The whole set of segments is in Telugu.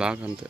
లాక్ అంతే.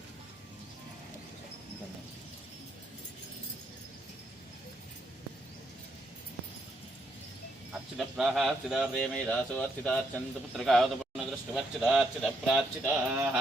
అర్చితప్రాः అర్చితా ప్రేమే దాసో అర్చితార్చందపుత్రకాదపూర్ణదృష్టవర్చితార్చిత ప్రార్చితాः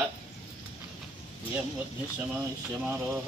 ఇయం బుద్ధిశ్రమవిశ్యమారోహ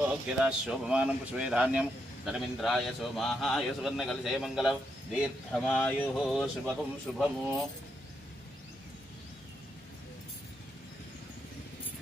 పుష్పే ధాన్యం ధనమింద్రాయ సోమాహాయ సువర్ణకలశే మంగళం దీర్ఘమాయు శుభకం శుభము.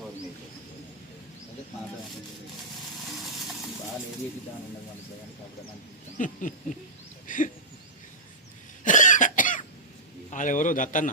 ఏం పవర్ మీకు అదే మాట్లాడాలి బాగా లేడీ చేద్దామని ఉన్నది మన సేవని కాబట్టి అనిపిస్తాను వాళ్ళెవరు దత్తన్న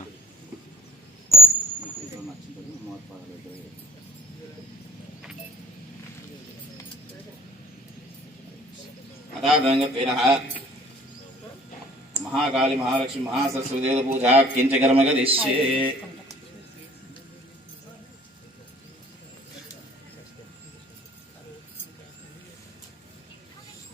మహాకాళి మహాలక్ష్మి మహాసరస్వతి దేవత పూజ కించ కర్మ గదిష్యే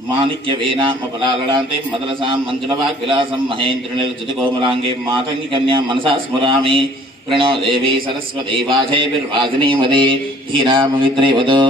మాణిక్య వీణామపలాలడాంతే మదలసాం మంజులవాగ్ విలాసం మహేంద్రనిల్ జ్యుతికోమలాంగే మాతంగి కన్యా మనసా స్మరామి ప్రణో దేవి సరస్వతి వాజేభిర్వాజినీమదే ధీరామమిత్రే వదో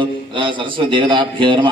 సరస్వతి దేవతాభ్యో నమ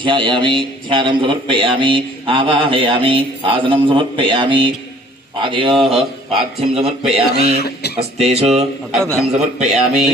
ధ్యాయామి ధ్యానం సమర్పయామి ఆవాహయామి ఆసనం సమర్పయామి పాదయోః పాద్యం సమర్పయామి హస్తేషు అర్ఘ్యం సమర్పయామి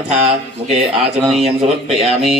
అథ ముఖే ఆచమనీయం సమర్పయామి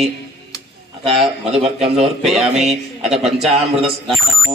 అత మధువర్గం సమర్పయామి. అత పంచామృత స్నానము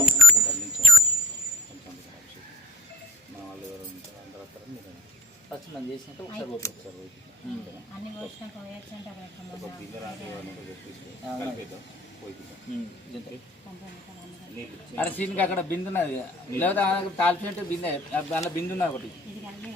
నీళ్ళు అరే సీన్కి అక్కడ బిందు ఉన్నది. లేకపోతే ఆమెకు తాల్చినట్టు బిందె. దాంట్లో బిందు ఉన్నది ఒకటి. ఇది కలిపి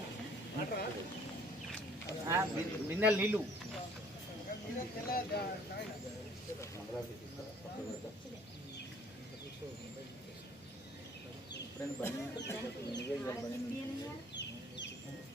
ఫ్రెండ్ బండి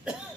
అది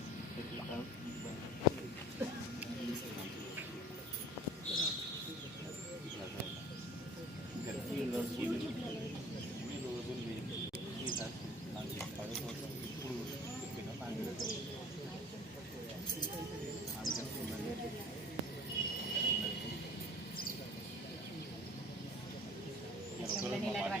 చెంబులో నీళ్ళని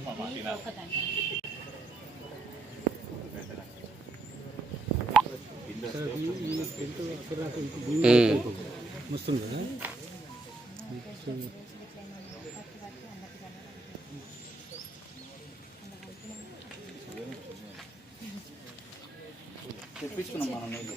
పట్టుకోండి ఒక్కదండి వస్తుంది కదా తెప్పించుకున్నాం మనం నీళ్ళు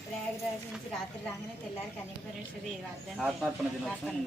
ప్రయాగరాజ్ నుంచి రాత్రి రాగానే తెల్లారి కన్యకపరేశ్వరి వర్ధంతి ఆత్మార్పణ దినోత్సవం.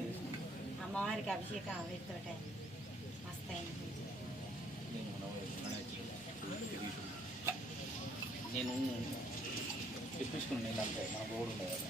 అమ్మవారికి అభిషేకం వీటితోటే మస్తు అయింది నేను తెప్పించుకున్నాను అంతే మన గోడు ఉండదు కదా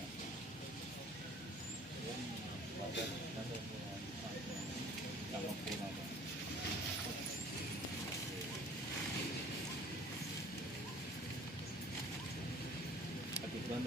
అది ఇబ్బంది అయితే పేపర్ ఆహా,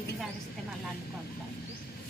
ఇది తడిస్తే మళ్ళీ అల్లుకుంటాం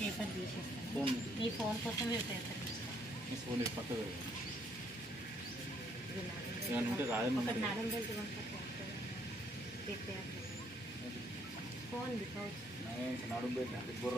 పేపర్ తీసేస్తాను. ఫోన్ నీ ఫోన్ కోసం పేపర్ ఫోన్ ఉంటే ఫోన్ నడుము పెట్టిన బుర్ర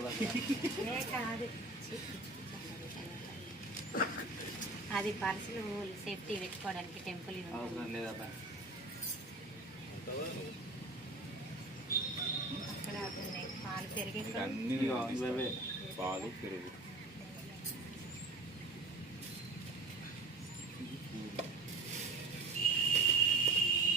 కాదు. అది పర్సులు సేఫ్టీ పెట్టుకోవడానికి టెంపుల్ ఇక్కడ ఉన్నాయి పాలు పెరిగి పాలు పెరుగు.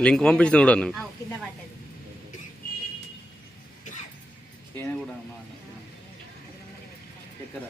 లింక్ పంపించిన కూడా ఎక్కడ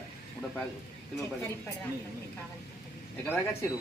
ఎక్కడ దాకా వచ్చిరు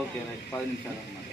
ఓకే రైట్ పది నిమిషాలు అన్నమాట.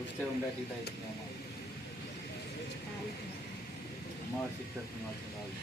వస్తే ఉండే టీ అవుతుంది అమ్మ అమ్మవారి సిక్స్ రాదు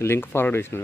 లింక్ ఫార్వర్డ్ చేసిన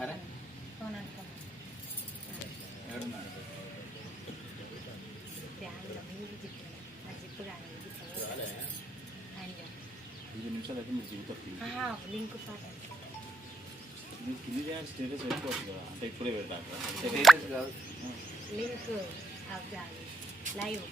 ఆయన ఐదు నిమిషాలు అయితే మీరు ఆహా, లింక్ మీరు కింది చేయాలి స్టేటస్ పెట్టుకోవచ్చు కదా. అంటే ఇప్పుడే పెడతాక స్టేటస్ కాదు. Link live.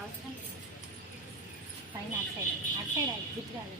అవసరం. పైన అటు సైడ్. అటు సైడ్ జిప్ కాదు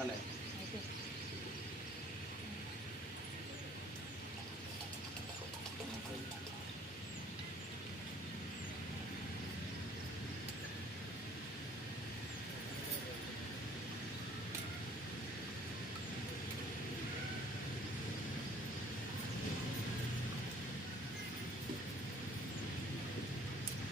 అలా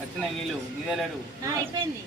అయితే వచ్చినాయి నీళ్ళు నీదే లేడు ఆ, అయిపోయింది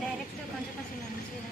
డైరెక్ట్ కొంచెం కొంచెం మంచిగా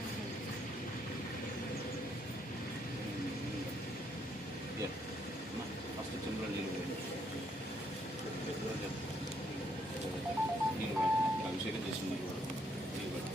ఫస్ట్ చంద్రుడు నీళ్ళు పోయండి. నీళ్ళు పట్టు. అభిషేకం చేసిన నీళ్ళు పట్టు. నీళ్ళు పట్టు.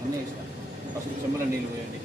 అన్నీ ఇష్టం ఫస్ట్ చెంబులో నీళ్ళు పోయండి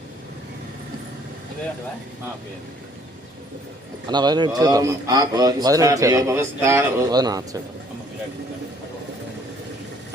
అన్న వదిన వదిన వదిన అటు సైడ్ అమ్మ పిల్లాడి పిల్లాడి.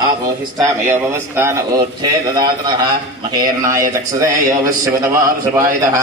ఆపో హిష్టామయోపవస్థాన ఊర్ధ్వే దదాతనః మహేర్ణాయ చక్షుషే యోగశివతమానుషపాయితः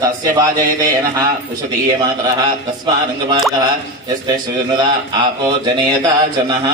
తస్య పాజయతేనः ఉషదీయమాతరः తస్మానంగపాయితः యస్తే శ్రీనుదా ఆపో జనేత జనः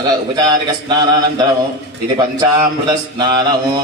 అగ ఉపచారిక స్నానానంతరము ఇది పంచామృత స్నానము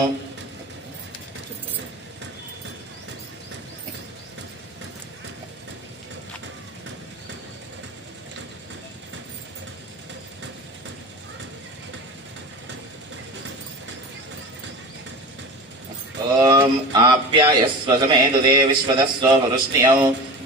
ॐ आप्यायस्व समेतुते विश्वदस्व वृष्ण्यौ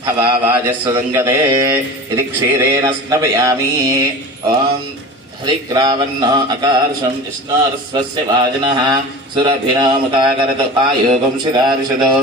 भवावाजस्व सङ्गते इति क्षीरेण स्नपयामि ॐ हरिग्रावन्नो अकार्षं विष्णोरस्वस्य वाजिनः सुरभिनो मुखाकरतु आयोगं शिदारिषदो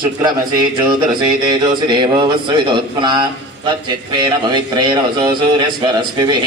शुक्रमसि ज्योतिरसि तेजोसि देवो वस्वितोत्मना त्वच्चित्वेन पवित्रेण वसो सूर्यस्वरश्मिभिः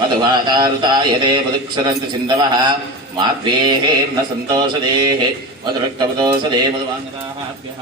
मधुवातारुतायते मधुक्षरन्ति सिन्धवः माद्वेहेर्न सन्तोषदेः मधुरक्तवतोषदे मधुवाङ्गदाहाभ्यः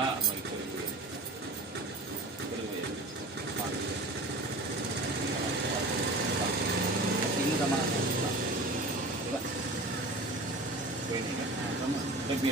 ఇల్లు సమానం.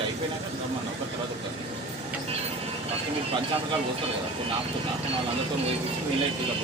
అయిపోయినాక రమ్మన్న ఒక తర్వాత ఒక ఫస్ట్ మీరు పంచామృతాలు పోస్తారు కదా కొన్ని ఆపుతున్నా కొన్ని వాళ్ళందరితో పోయి వీళ్ళకి ఇలా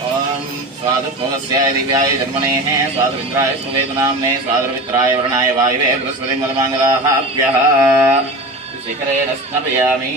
పోయి ఓం స్వాదుత్వస్యాయ దివ్యాయ జన్మనేః స్వాదురింద్రాయ సువేదనామ్నే స్వాదుర్మిత్రాయ వరుణాయ వాయువే బృహస్పతి మదమాంగదాహాభ్యः శిఖరేణ స్నపయామి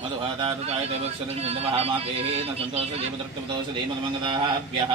మధువాదారుతాయ దేవక్షరం చంద్రమహా మాతేహే న సంతోష దేవదర్కమదోష దేమదమంగదాభ్యः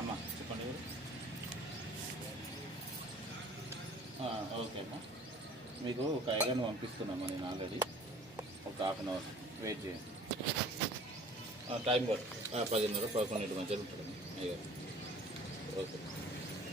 అమ్మ చెప్పండి ఆ, ఓకే అమ్మ మీకు ఒక ఐరన్ పంపిస్తున్నాము నేను ఆల్రెడీ ఒక హాఫ్ అన్ అవర్ వెయిట్ చేయండి. టైం పడు ఆ, పదిన్నర పదకొండు మధ్యలో ఉంటుంది అయ్యారు ఓకే.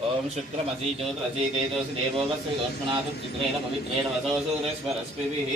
ఓం శుక్రమసీ జ్యోతిరసీతే దోసి దేవోగస్య విదోష్మనాథం చిత్రేణ పవిత్రేణ వసవసూరేశ్వరస్మిభిః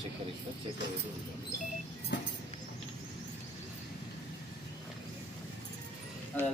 చక్కెర చక్కెర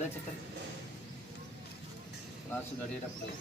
వేసి అదే చక్కెర క్లాసు గడిగేటప్పుడు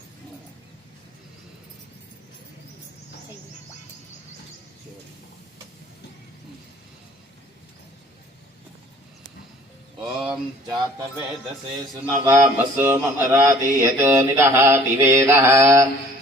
ఓం జాతవేదసే సునవామసో మమరాది యతో నిరహాతి వేదః.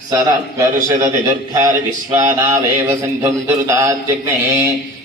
సరః పరిషదతి దుర్గారి విశ్వానావేవ సింధుం దుర్దాజ్ఞే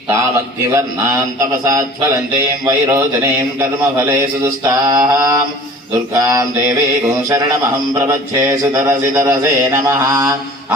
तावद्विवर्णाम् तपसाध्वलन्तीम् वैरोजनीम् कर्मफले सुदुष्टाम् दुर्गाम् देवीगुम् शरणमहम् प्रपच्छे सुतरसि तरसे नमः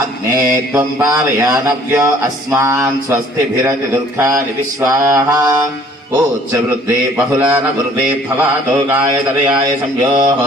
अग्ने त्वम् पालयानव्यो अस्मान् स्वस्तिभिरति दुर्गानि विश्वाः ऊच्चवृद्धि बहुलानवृद्धि भवातो गायतरयाय संयोः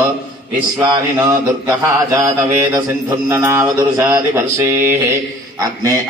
विश्वानि नो दुर्गः जातवेदसिन्धुम् ननावदुरुषादिवर्षेः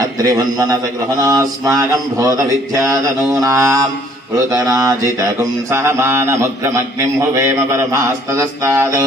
अद्रिवन्मनस गृहणास्माकम् भूतविद्यातनूनाम् वृतनाजितगुं सहमानमुग्रमग्निम् हुवेम परमास्तदस्तात्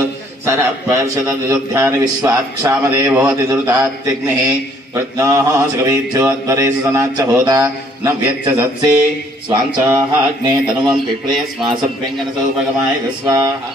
सरः पर्षदुर्ध्यानि विश्वाक्षामदेवोऽतिदुर्तात्यग्निः प्रज्ञोः सुखवीध्योद्वरे सनाच्च होता न व्यच्च सत्सि स्वाञ्चाः अग्ने तनुवम् पिप्रे स्मासभ्यङ्गनसौपगमाय स्वाहा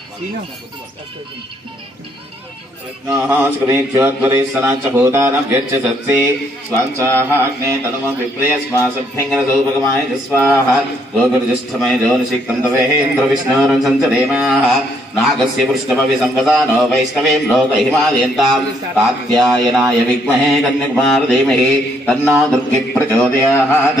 జ్యోత్వరేశ్వరాంచ భూతానం వ్యక్ష సత్సే. స్వాంచాగ్నే తనుమ విప్రయస్మా. సభ్యంగర సౌభగమాయ స్వాహ గోపిరజిష్టమయ జోనిషిక్తం తవేంద్ర విష్ణురం సంచరేమా नागस्य पृष्ठमपि संवदानो वैष्णवीम् लोकहिमालयन्ताम् कात्यायनाय विद्महे कन्याकुमार धीमहि तन्नो दुर्गि प्रचोदयात्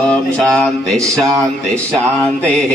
ॐ शान्ति शान्ति शान्तिः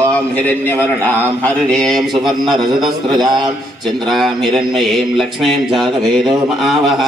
ॐ हिरण्यवर्णां हरिणीं सुवर्णरजतस्रजां चन्द्रां हिरण्मयीं लक्ष्मीं जातवेदो मावह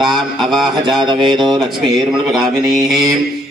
ताम् अवाह जातवेदो लक्ष्मीर्मृपगामिनीः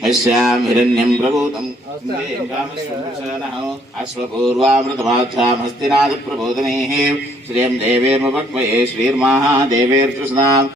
हस्याम हिरण्यम प्रभूतम। अश्वपूर्वामृतमाध्याम हस्तिनाथ प्रबोधने श्रियम देवेम भक्मये श्रीर्महादेवेर्तृष्णाम।